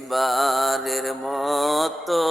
এবারের মতো।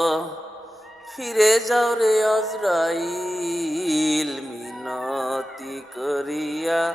ফিরে যাও রে আজরাইল মিনতি করিয়া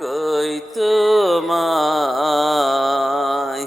কই তোমায়।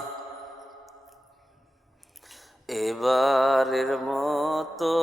এবারের মতো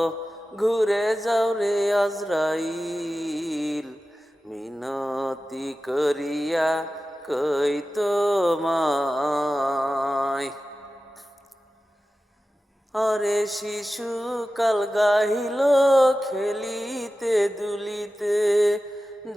ঘুরে যাও রে আজরাইল মিনতি করিয়া কই তোমায়। আরে শিশু কাল গাইল খেলিতে দুলিতে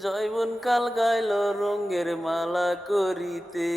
জৈবন কাল গাইল রঙের মালা করিতে।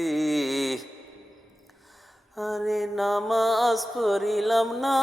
আরে নামাজ পড়িলাম না,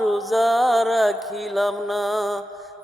রোজা রাখিলাম না,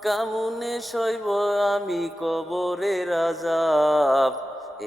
কামুনে শৈব আমি কবরে রাজাব।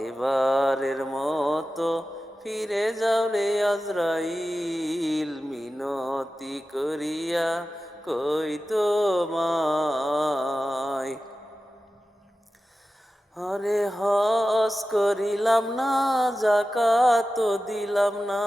এবারের মতো ফিরে যাও রে আজরাইল মিনতি করিয়া কই তোমায়? আরে হস করিলাম না, জাকাত দিলাম না।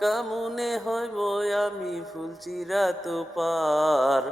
কামুনে হইব আমি ফুলচিরা তো পার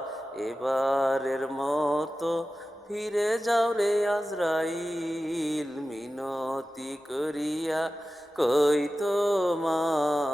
এবারের মতো ফিরে যাও রে আজরাইল, মিনতি করিয়া কই তোমায়?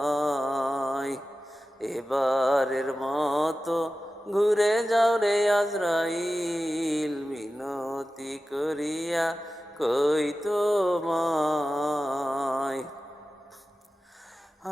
এবারের মতো ঘুরে যাও রে আজরাইল, মিনতি করিয়া কই তোমায়?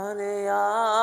আরে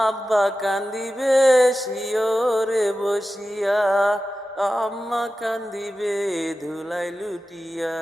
আব্বা কান্দিবে, শিওরে বসিয়া, আম্মা কান্দিবে, ধুলাই লুটিয়া,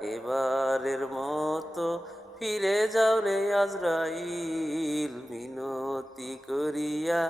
এবারের মতো ফিরে যাও রে আজরাইল মিনতি করিয়া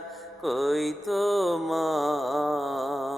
কই তোমায়